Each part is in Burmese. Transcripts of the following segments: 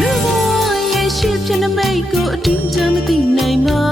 လူဘဝရဲ့ရှိဖြစ်နေမိတ်ကိုအတိအကျမသိနိုင်ပါ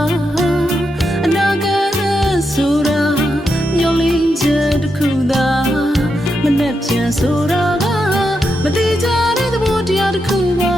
အနာဂတ်ဆိုတာမျိုးလင်းချက်တစ်ခုသာမနဲ့ပြန်ဆိုတာကမတိကြတဲ့သဘောတရားတစ်ခုပါ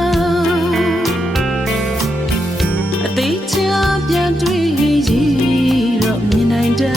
အသေးချာပြန်တွေ့ရတော့မြင်နိုင်တာ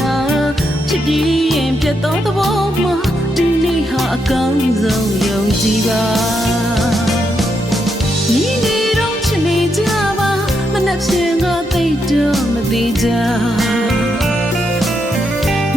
ဖြစ်ပြီးရင်ပြတ်သောသဘောမှာဒီနေ့ဟာအကောင်းဆုံးယုံကြည်ပါ နှက်ရှင်ကသိတော့မသေးကြ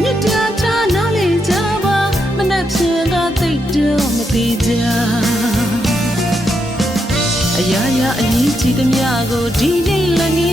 မြတ်တာထားနားလေကြပါမနှက်ရှင်ကသိတော့မသေးကြအရာရာအရေးကြီးသမျှကိုဒီနေ့လည်း